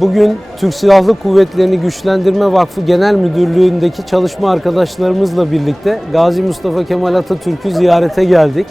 Bugün Türk Silahlı Kuvvetleri'ni Güçlendirme Vakfı Genel Müdürlüğü'ndeki çalışma arkadaşlarımızla birlikte Gazi Mustafa Kemal Atatürk'ü ziyarete geldik.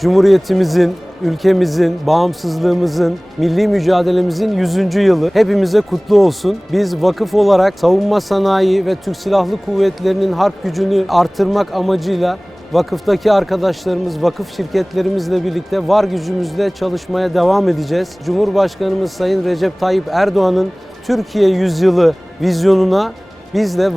Cumhuriyetimizin, ülkemizin, bağımsızlığımızın, milli mücadelemizin 100. yılı hepimize kutlu olsun. Biz vakıf olarak savunma sanayi ve Türk Silahlı Kuvvetleri'nin harp gücünü artırmak amacıyla vakıftaki arkadaşlarımız, vakıf şirketlerimizle birlikte var gücümüzle çalışmaya devam edeceğiz. Cumhurbaşkanımız Sayın Recep Tayyip Erdoğan'ın Türkiye yüzyılı vizyonuna biz de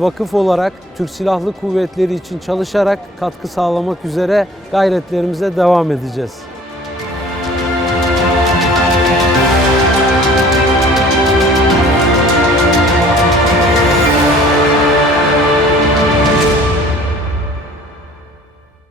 vakıf olarak Türk Silahlı Kuvvetleri için çalışarak katkı sağlamak üzere gayretlerimize devam edeceğiz.